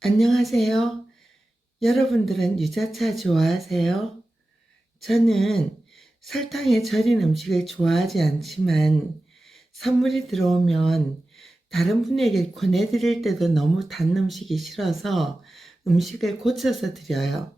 안녕하세요. 여러분들은 유자차 좋아하세요? 저는 설탕에 절인 음식을 좋아하지 않지만 선물이 들어오면 다른 분에게 권해드릴 때도 너무 단 음식이 싫어서 음식을 고쳐서 드려요.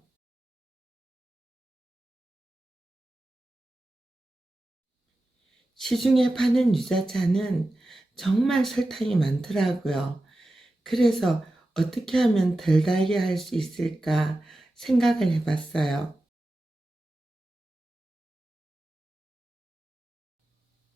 시중에 파는 유자차는 정말 설탕이 많더라고요. 그래서 어떻게 하면 덜 달게 할 수 있을까 생각을 해봤어요.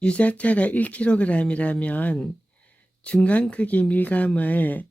유자차가 1kg이라면 중간 크기 밀감을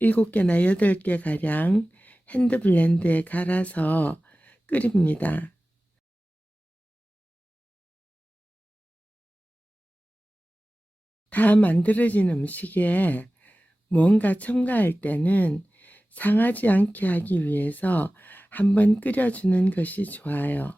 7개나 8개 가량 핸드 블렌드에 갈아서 끓입니다. 다 만들어진 음식에 뭔가 첨가할 때는 상하지 않게 하기 위해서 한번 끓여주는 것이 좋아요.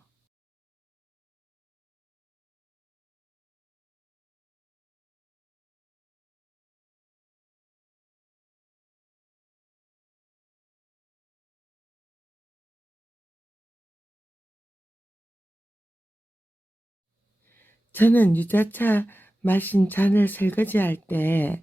저는 유자차 마신 잔을 설거지할 때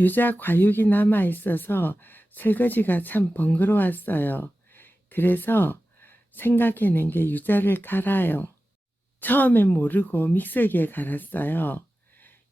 유자 과육이 남아 있어서 설거지가 참 번거로웠어요. 그래서 생각해낸 게 유자를 갈아요. 처음엔 모르고 믹서기에 갈았어요.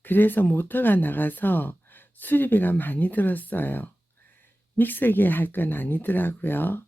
그래서 모터가 나가서 수리비가 많이 들었어요. 믹서기에 할 건 아니더라고요.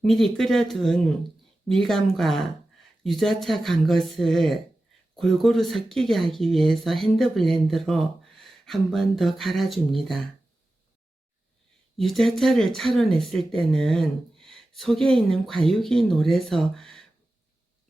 미리 끓여둔 밀감과 유자차 간 것을 골고루 섞이게 하기 위해서 핸드블렌더로 한 번 더 갈아줍니다. 유자차를 차로 냈을 때는 속에 있는 과육이 노래서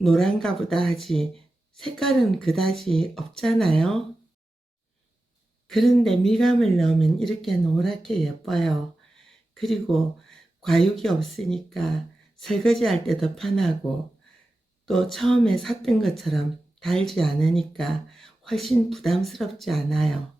노란가 보다 하지 색깔은 그다지 없잖아요. 그런데 밀감을 넣으면 이렇게 노랗게 예뻐요. 그리고 과육이 없으니까 설거지 할 때도 편하고 또 처음에 샀던 것처럼 달지 않으니까 훨씬 부담스럽지 않아요.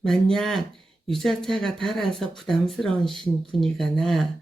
만약 유자차가 달아서 부담스러우신 분이거나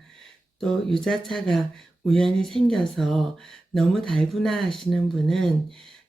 또 유자차가 우연히 생겨서 너무 달구나 하시는 분은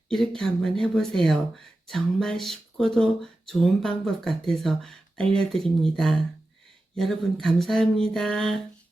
이렇게 한번 해보세요. 정말 쉽고도 좋은 방법 같아서 알려드립니다. 여러분 감사합니다.